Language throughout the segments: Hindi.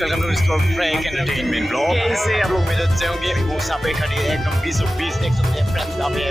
मेन ब्लॉग कैसे आप लोग मेरे जाओगे वो सापे खड़ी है एकदम बीस बीस एक सौ फ्रेंड्स का पे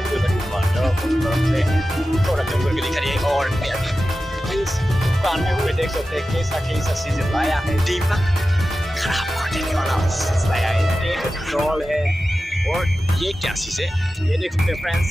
थोड़ा जंगल के लिए खड़ी है और दुकान में हुए देख सकते हैं कैसा कैसा चीज़ लाया है। दीपक खराब कर देने वाला लाया है। पेट्रोल है। और ये क्या चीज़ है? ये देख सकते हैं फ्रेंड्स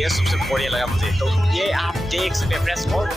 ये सबसे बढ़िया लगा मुझे। तो ये आप सकते हैं फ्रेंड्स और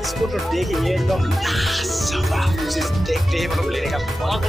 इसको तो देखिए एकदम देखते ही मतलब लेने का बहुत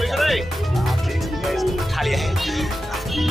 उठा लिया है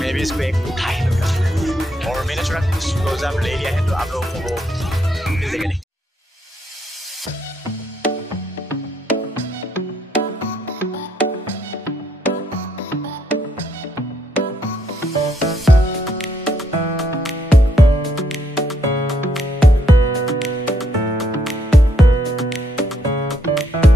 मैं भी इसको एक उठा ही लूँगा और मैंने थोड़ा कुछ क्लोजअप ले लिया है तो आप लोगों को वो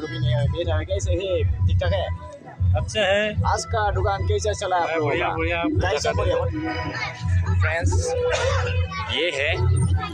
मिल जाएगा कैसे हो भी नहीं बेटा कैसे है? ठीक ठाक है? अच्छा है। आज का दुकान कैसा चला आप लोगों बढ़िया का? बढ़िया। बढ़िया? फ्रेंड्स ये है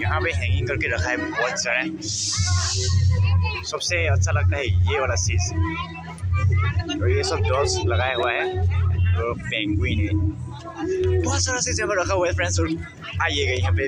यहाँ पे हैंगिंग करके रखा है बहुत सारा सबसे अच्छा लगता है ये वाला चीज़। और ये सब डॉल्स लगाया हुआ है और पेंगुइन है। बहुत सारा चीज़ यहाँ पर रखा हुआ है फ्रेंड्स और आइएगा यहाँ पे।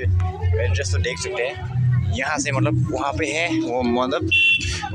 एड्रेस तो देख सकते हैं। यहाँ से मतलब वहाँ पे है वो मतलब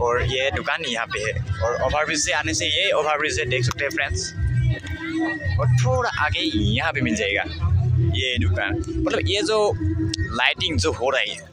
और ये दुकान यहाँ पे है। और ओवरब्रिज से आने से ये ओवरब्रिज है देख सकते हैं फ्रेंड्स और थोड़ा आगे यहाँ पे मिल जाएगा ये दुकान। मतलब ये जो लाइटिंग जो हो रही है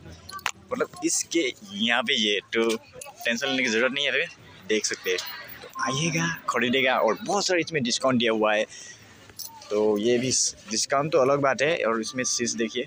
मतलब इसके यहाँ पे ये तो टेंशन लेने की ज़रूरत नहीं है देख सकते तो आइएगा, खरीदेगा और बहुत सारे इसमें डिस्काउंट दिया हुआ है। तो ये भी डिस्काउंट तो अलग बात है और इसमें चीज़ देखिए।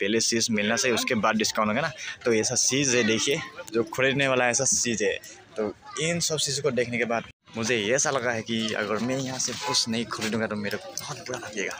पहले चीज़ मिलना चाहिए उसके बाद डिस्काउंट होगा ना। तो ऐसा चीज़ है देखिए जो खरीदने वाला ऐसा चीज़ है। तो इन सब चीज़ों को देखने के बाद मुझे ये ऐसा लगा है कि अगर मैं यहाँ से कुछ नहीं खरीदूँगा तो मेरे को बहुत बुरा लगेगा।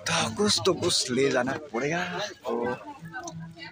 तो कुछ तो कुछ ले जाना पड़ेगा तो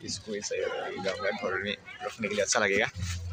इसको ऐसे घर में रखने के लिए अच्छा लगेगा।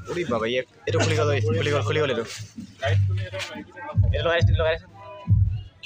अरे बाबा ये तो खुली खुली खुली ये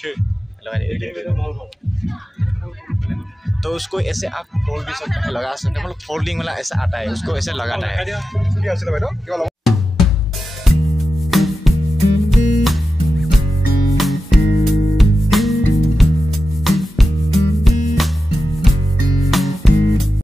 तो ये लगा दे लगा दे लगा दे तो उसको ऐसे आप खोल भी सकते हैं लगा सकते हैं मतलब फोल्डिंग वाला ऐसा आता है उसको ऐसे लगाना है